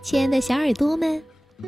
亲爱的小耳朵们，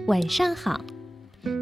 晚上好！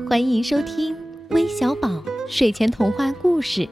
欢迎收听微小宝睡前童话故事，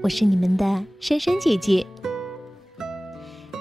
我是你们的珊珊姐姐。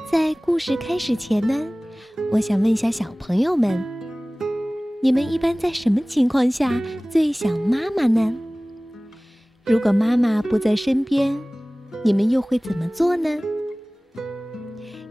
在故事开始前呢，我想问一下小朋友们：你们一般在什么情况下最想妈妈呢？如果妈妈不在身边，你们又会怎么做呢？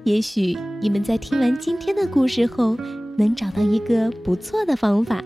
也许你们在听完今天的故事后，能找到一个不错的方法。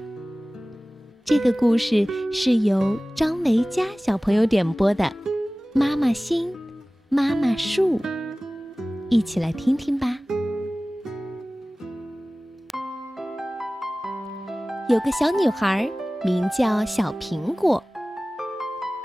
这个故事是由张维佳小朋友点播的，《妈妈心，妈妈树》，一起来听听吧。有个小女孩，名叫小苹果。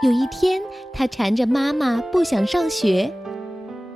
有一天，她缠着妈妈不想上学。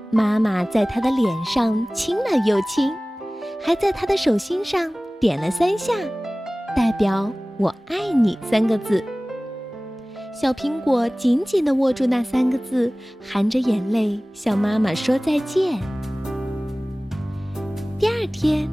妈妈在她的脸上亲了又亲，还在他的手心上点了三下，代表“我爱你”三个字。小苹果紧紧地握住那三个字，含着眼泪向妈妈说再见。第二天，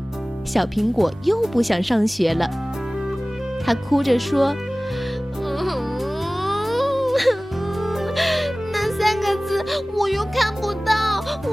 小苹果又不想上学了，他哭着说：“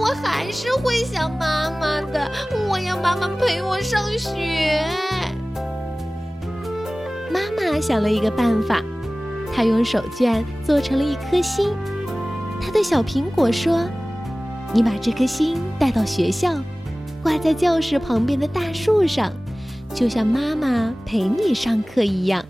我还是会想妈妈的，我要妈妈陪我上学。妈妈想了一个办法，她用手绢做成了一颗心。她对小苹果说：“你把这颗心带到学校，挂在教室旁边的大树上，就像妈妈陪你上课一样。”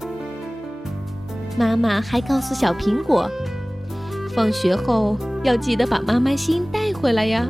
妈妈还告诉小苹果，放学后要记得把妈妈心带。回来呀，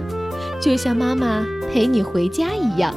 就像妈妈陪你回家一样。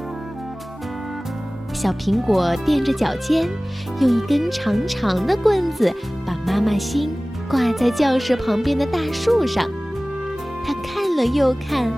小苹果垫着脚尖，用一根长长的棍子把妈妈心挂在教室旁边的大树上。他看了又看，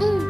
嗯，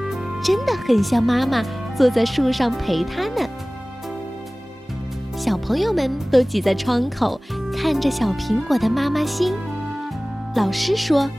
真的很像妈妈坐在树上陪他呢。小朋友们都挤在窗口看着小苹果的妈妈心。老师说。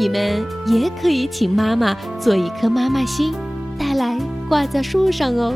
你们也可以请妈妈做一颗妈妈心，带来挂在树上哦。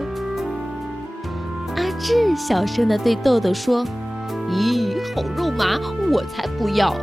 阿志小声地对豆豆说：“咦，好肉麻，我才不要。”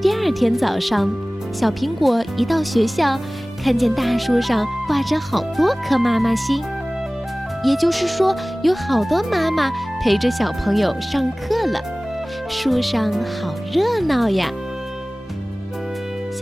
第二天早上，小苹果一到学校，看见大树上挂着好多颗妈妈心，也就是说，有好多妈妈陪着小朋友上课了。树上好热闹呀！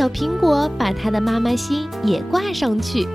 小苹果把它的妈妈心也挂上去，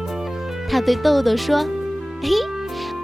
他对豆豆说：“嘿，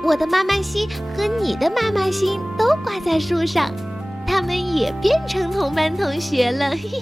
我的妈妈心和你的妈妈心都挂在树上，他们也变成同班同学了。”嘿嘿。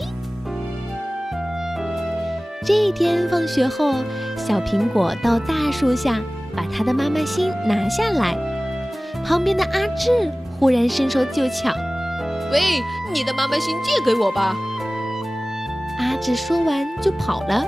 这一天放学后，小苹果到大树下把他的妈妈心拿下来，旁边的阿志忽然伸手就抢：“喂，你的妈妈心借给我吧。”阿志说完就跑了，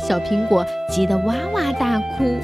小苹果急得哇哇大哭。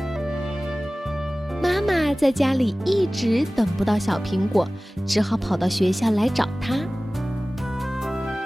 妈妈在家里一直等不到小苹果，只好跑到学校来找他。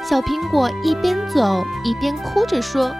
小苹果一边走一边哭着说：“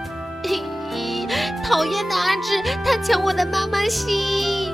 讨厌的阿志，他抢我的妈妈心。”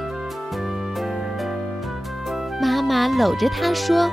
妈妈搂着他说：“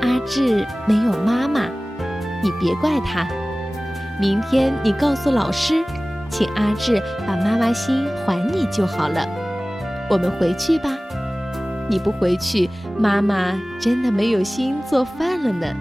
阿志没有妈妈，你别怪他。”明天你告诉老师，请阿志把妈妈心还你就好了。我们回去吧。你不回去，妈妈真的没有心做饭了呢。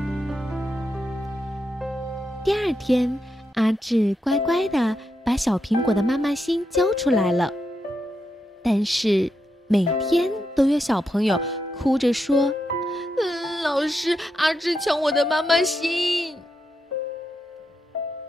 第二天，阿志乖乖的把小苹果的妈妈心交出来了，但是每天都有小朋友哭着说：“嗯，老师，阿志抢我的妈妈心。”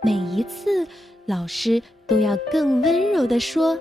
每一次，老师都要更温柔地说：“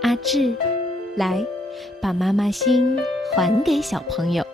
阿志，来，把妈妈心还给小朋友。”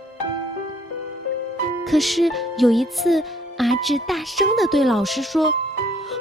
可是有一次，阿志大声地对老师说：“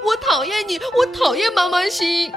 我讨厌你，我讨厌妈妈心。”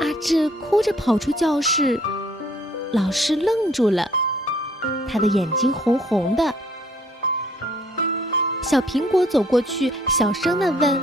阿志哭着跑出教室，老师愣住了，他的眼睛红红的。小苹果走过去，小声地问：“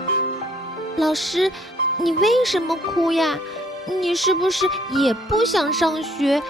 老师，你为什么哭呀？你是不是也不想上学？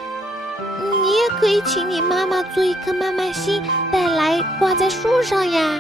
你也可以请你妈妈做一颗妈妈心，带来挂在树上呀。”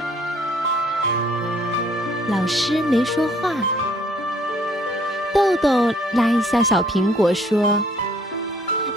老师没说话。豆豆拉一下小苹果说：“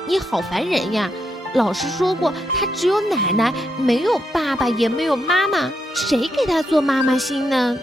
你好烦人呀！老师说过，他只有奶奶，没有爸爸，也没有妈妈，谁给他做妈妈心呢？”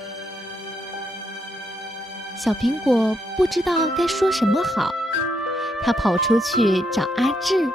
小苹果不知道该说什么好，他跑出去找阿志，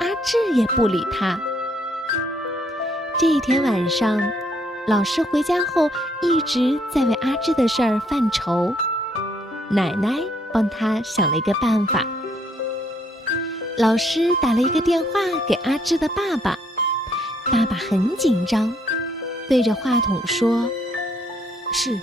阿志也不理他。这一天晚上，老师回家后一直在为阿志的事儿犯愁。奶奶帮他想了一个办法。老师打了一个电话给阿志的爸爸，爸爸很紧张，对着话筒说：“是，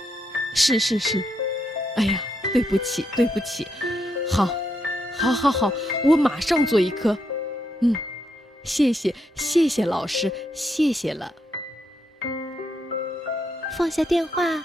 是是是。”哎呀，对不起，对不起，好，好，好，好，我马上做一颗。嗯，谢谢，谢谢老师，谢谢了。放下电话，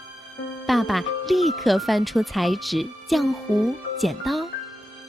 爸爸立刻翻出彩纸、浆糊、剪刀、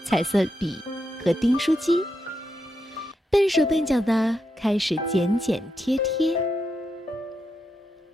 彩色笔和订书机，笨手笨脚的开始剪剪贴贴。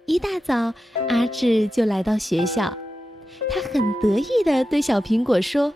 一大早，阿志就来到学校。他很得意的对小苹果说：“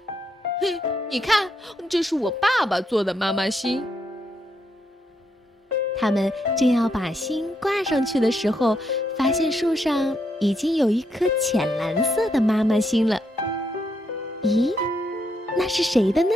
嘿，你看，这是我爸爸做的妈妈心。”他们正要把心挂上去的时候，发现树上已经有一颗浅蓝色的妈妈心了。咦，那是谁的呢？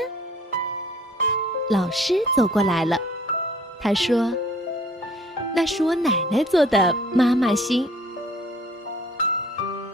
老师走过来了，他说：“那是我奶奶做的妈妈心。”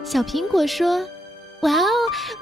小苹果说。哇哦，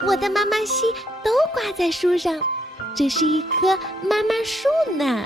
我的妈妈心都挂在树上，这是一棵妈妈树呢。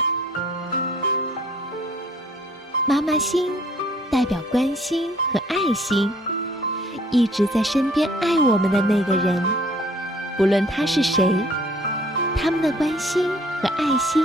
妈妈心代表关心和爱心，一直在身边爱我们的那个人，不论他是谁，他们的关心和爱心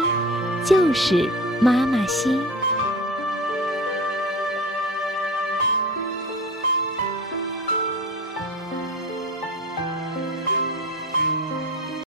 就是妈妈心。